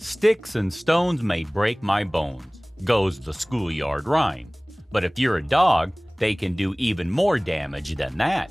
Sticks and stones may break my bones, goes the schoolyard rhyme. But if you're a dog, they can do even more damage than that.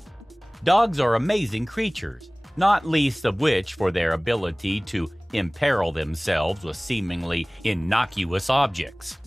Dogs are amazing creatures, not least of which for their ability to imperil themselves with seemingly innocuous objects.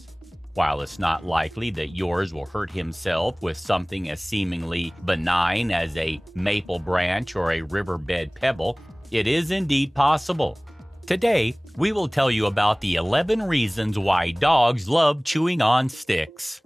While it's not likely that yours will hurt himself with something as seemingly benign as a maple branch or a riverbed pebble, it is indeed possible. Today, we will tell you about the 11 reasons why dogs love chewing on sticks.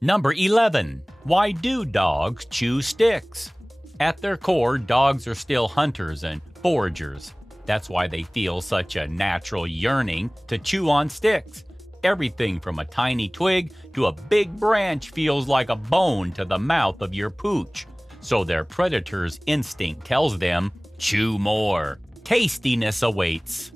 Number 11. Why do dogs chew sticks? At their core, dogs are still hunters and foragers. That's why they feel such a natural yearning to chew on sticks. Everything from a tiny twig to a big branch feels like a bone to the mouth of your pooch. So their predator's instinct tells them, chew more. Tastiness awaits.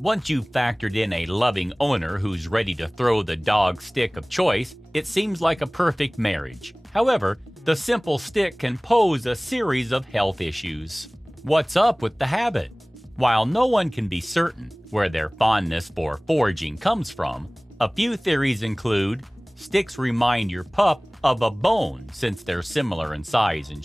Once you've factored in a loving owner who's ready to throw the dog stick of choice, it seems like a perfect marriage. However, the simple stick can pose a series of health issues. What's up with the habit? While no one can be certain where their fondness for foraging comes from, a few theories include sticks remind your pup of a bone since they're similar in size and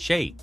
shape.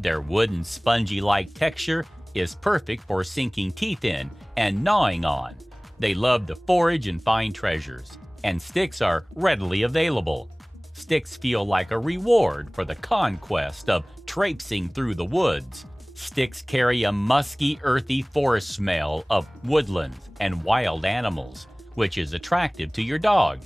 Their wooden, spongy like texture is perfect for sinking teeth in and gnawing on. They love to forage and find treasures, and sticks are readily available. Sticks feel like a reward for the conquest of traipsing through the woods. Sticks carry a musky, earthy forest smell of woodlands and wild animals, which is attractive to your dog.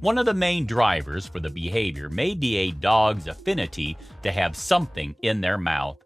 One of the main drivers for the behavior may be a dog's affinity to have something in their mouth.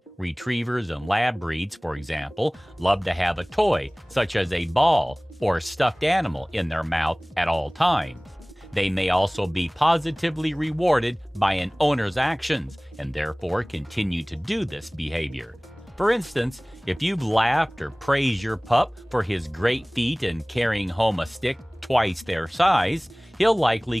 Retrievers and lab breeds, for example, love to have a toy, such as a ball or stuffed animal, in their mouth at all times. They may also be positively rewarded by an owner's actions and therefore continue to do this behavior. For instance, if you've laughed or praised your pup for his great feat in carrying home a stick twice their size, he'll likely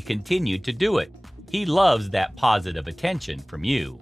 continue to do it. He loves that positive attention from you.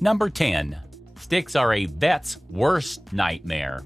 Number 10. Sticks are a vet's worst nightmare.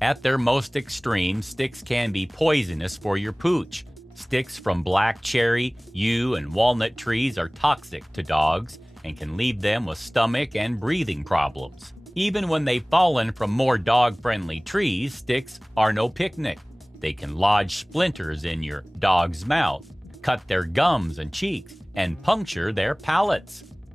At their most extreme, sticks can be poisonous for your pooch. Sticks from black cherry, yew, and walnut trees are toxic to dogs and can leave them with stomach and breathing problems. Even when they've fallen from more dog friendly trees, sticks are no picnic. They can lodge splinters in your dog's mouth, cut their gums and cheeks, and puncture their palates.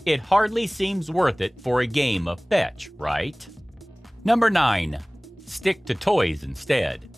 It hardly seems worth it for a game of fetch, right? Number 9. Stick to toys instead.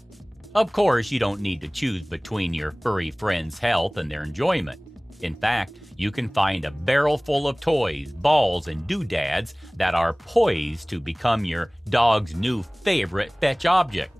Of course, you don't need to choose between your furry friend's health and their enjoyment. In fact, you can find a barrel full of toys, balls, and doodads that are poised to become your dog's new favorite fetch object.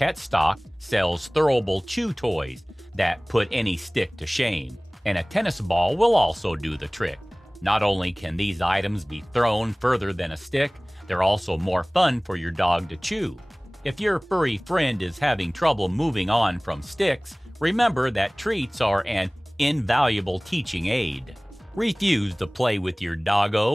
Petstock sells throwable chew toys that put any stick to shame, and a tennis ball will also do the trick. Not only can these items be thrown further than a stick, they're also more fun for your dog to chew. If your furry friend is having trouble moving on from sticks, remember that treats are an invaluable teaching aid. Refuse to play with your doggo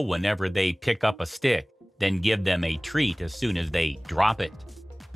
whenever they pick up a stick, then give them a treat as soon as they drop it.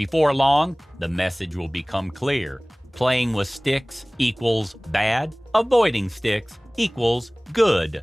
Before long, the message will become clear. Playing with sticks equals bad, avoiding sticks equals good.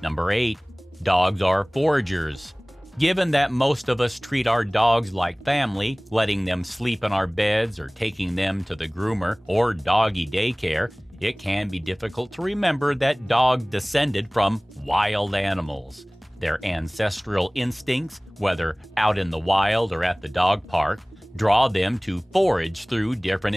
Number 8. Dogs are foragers. Given that most of us treat our dogs like family, letting them sleep in our beds or taking them to the groomer or doggy daycare, it can be difficult to remember that dogs descended from wild animals. Their ancestral instincts, whether out in the wild or at the dog park, draw them to forage through different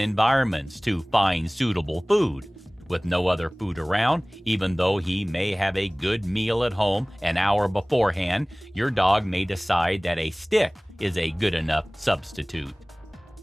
environments to find suitable food. With no other food around, even though he may have a good meal at home an hour beforehand, your dog may decide that a stick is a good enough substitute.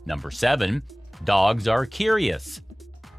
Number 7. Dogs are curious.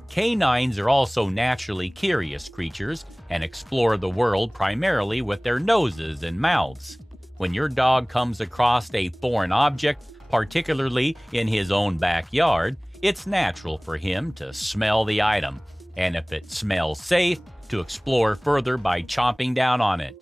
Canines are also naturally curious creatures and explore the world primarily with their noses and mouths. When your dog comes across a foreign object, particularly in his own backyard, it's natural for him to smell the item and if it smells safe, to explore further by chomping down on it.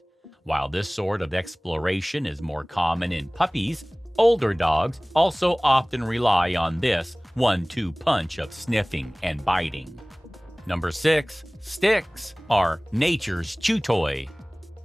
While this sort of exploration is more common in puppies, Older dogs also often rely on this one-two punch of sniffing and biting. Number 6. Sticks are nature's chew toy.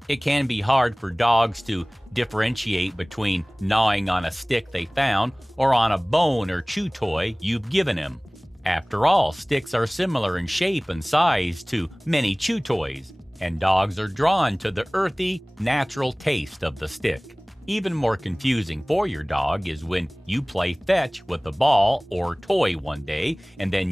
It can be hard for dogs to differentiate between gnawing on a stick they found or on a bone or chew toy you've given him. After all, sticks are similar in shape and size to many chew toys, and dogs are drawn to the earthy, natural taste of the stick. Even more confusing for your dog is when you play fetch with a ball or toy one day and then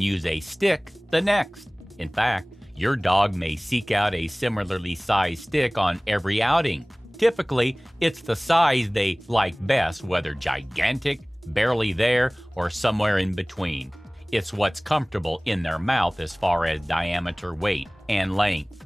use a stick the next. In fact, your dog may seek out a similarly sized stick on every outing. Typically, it's the size they like best, whether gigantic, barely there, or somewhere in between. It's what's comfortable in their mouth as far as diameter, weight, and length.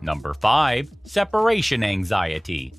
Number 5. Separation Anxiety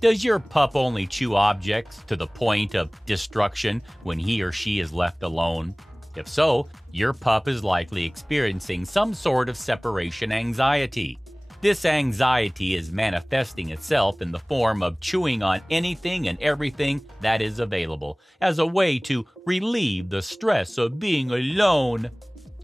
Does your pup only chew objects to the point of destruction when he or she is left alone? If so, your pup is likely experiencing some sort of separation anxiety. This anxiety is manifesting itself in the form of chewing on anything and everything that is available as a way to relieve the stress of being alone.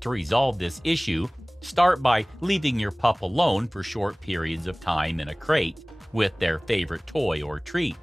To resolve this issue, start by leaving your pup alone for short periods of time in a crate with their favorite toy or treat.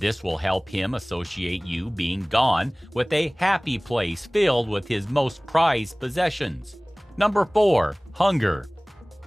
This will help him associate you being gone with a happy place filled with his most prized possessions. Number 4. Hunger.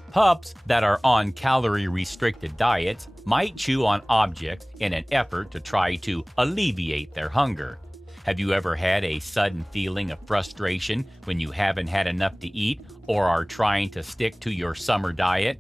Pups that are on calorie restricted diets might chew on objects in an effort to try to alleviate their hunger. Have you ever had a sudden feeling of frustration when you haven't had enough to eat or are trying to stick to your summer diet?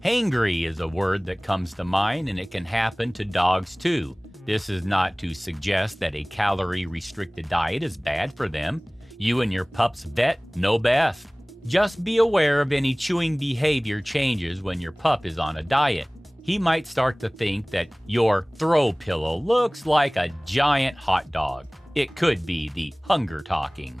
Hangry is a word that comes to mind, and it can happen to dogs too. This is not to suggest that a calorie restricted diet is bad for them. You and your pup's vet know best. Just be aware of any chewing behavior changes when your pup is on a diet. He might start to think that your throw pillow looks like a giant hot dog. It could be the hunger talking.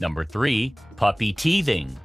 Number 3. Puppy teething.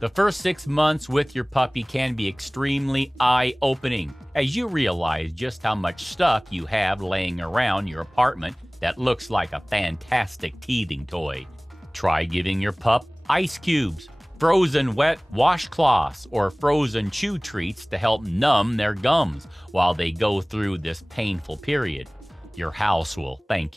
The first six months with your puppy can be extremely eye opening as you realize just how much stuff you have laying around your apartment that looks like a fantastic teething toy. Try giving your pup ice cubes, frozen wet washcloths, or frozen chew treats to help numb their gums while they go through this painful period. Your house will thank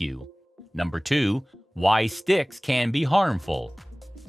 you. Number two, why sticks can be harmful.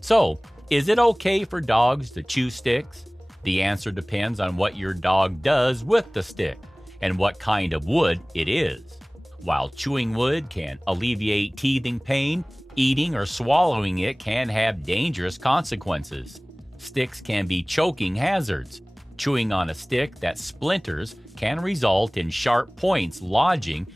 So, is it okay for dogs to chew sticks? The answer depends on what your dog does with the stick and what kind of wood it is. While chewing wood can alleviate teething pain, eating or swallowing it can have dangerous consequences. Sticks can be choking hazards. Chewing on a stick that splinters can result in sharp points lodging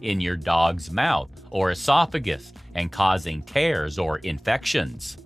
in your dog's mouth or esophagus and causing tears or infections.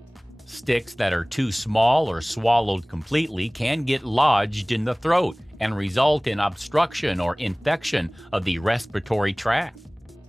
Sticks that are too small or swallowed completely can get lodged in the throat and result in obstruction or infection of the respiratory tract.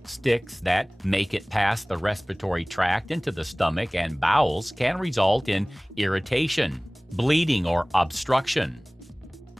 Sticks that make it past the respiratory tract into the stomach and bowels can result in irritation, bleeding, or obstruction.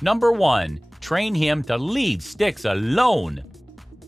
Number 1. Train him to leave sticks alone.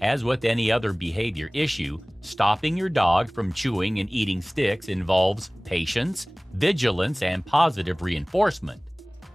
As with any other behavior issue, stopping your dog from chewing and eating sticks involves patience, vigilance, and positive reinforcement.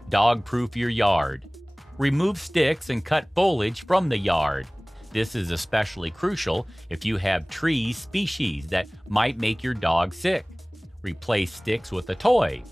Dog proof your yard. Remove sticks and cut foliage from the yard. This is especially crucial if you have tree species that might make your dog sick. Replace sticks with a toy.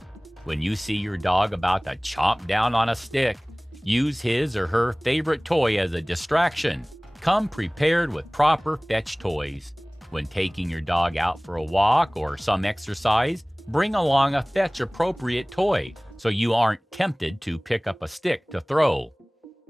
When you see your dog about to chomp down on a stick, use his or her favorite toy as a distraction. Come prepared with proper fetch toys. When taking your dog out for a walk or some exercise, bring along a fetch appropriate toy so you aren't tempted to pick up a stick to throw.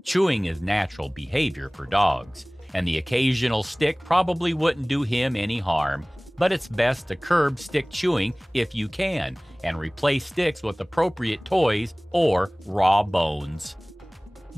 Chewing is natural behavior for dogs, and the occasional stick probably wouldn't do him any harm, but it's best to curb stick chewing if you can and replace sticks with appropriate toys or raw bones.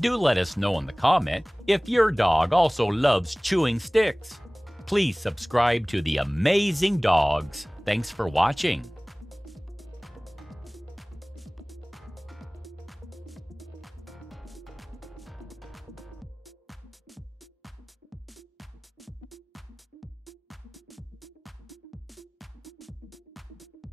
Do let us know in the comment if your dog also loves chewing sticks. Please subscribe to the Amazing Dogs. Thanks for watching.